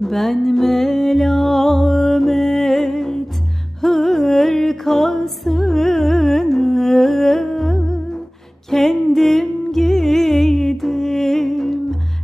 Ben melamet hırkasını kendim giydim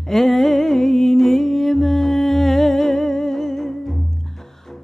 eynime.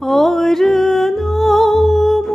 Arı namus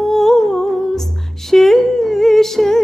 şişesini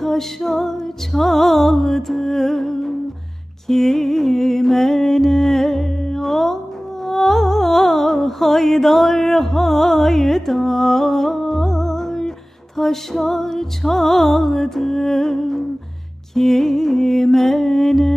taşa çaldım kime ne ah haydar haydar taşa çaldım kime ne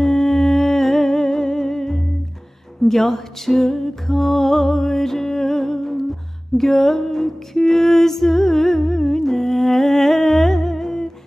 Gah çıkarım gökyüzüne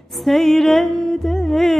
Seyrederim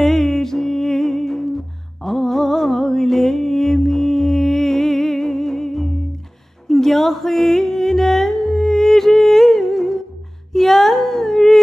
alemi. Gah inerim yeryüzüne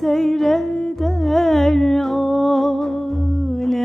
Seyreder alem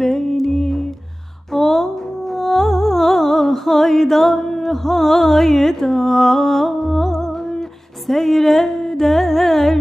beni. Ah haydar haydar Seyreder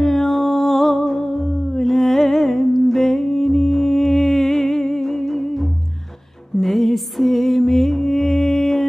Nesimiye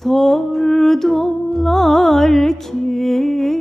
sordular ki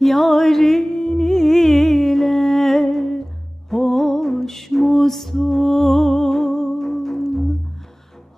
Yarın ile hoş musun?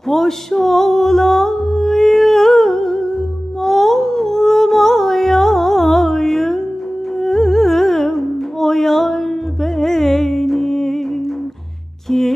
Hoş olayım, olmayayım O yar benim kime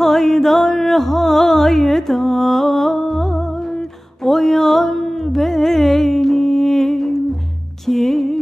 Haydar haydar o yar benim kim?